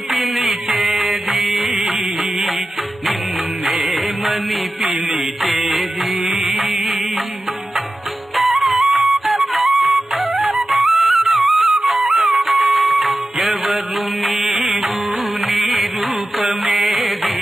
పిలిచేది నిన్నేమని పిలిచేది ఎవరు నీవు నీ రూపమేది?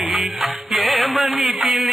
ఏమని పిలి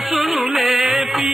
మనసును లేపి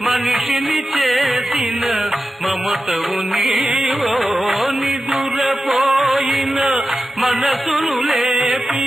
మనిషిని చేసిన మమతవు నీవో నిదురపోయిన మనసును లేపి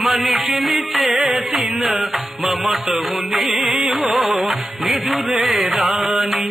మనిషిని చేసిన మమతవు నీవో నిదురే రాణి.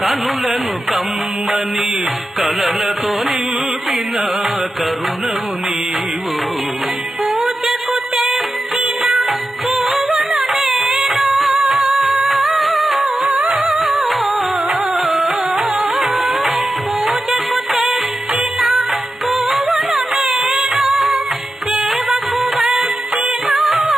కనులను కమ్మని కలలతో నింపిన కరుణవు నీ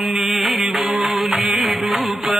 నీవు నీ రూపమేది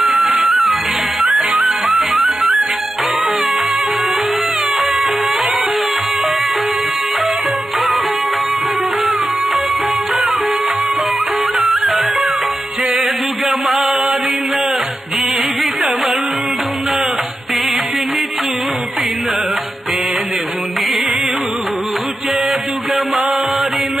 మారిన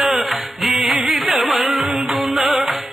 జీవితమందున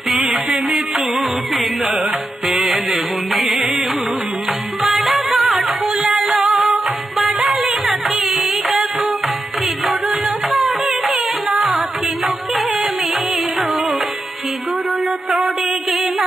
తీపిని చూపిన తేనెవు నీవు. చినుకే మీరు. చిగురులు తొడిగిన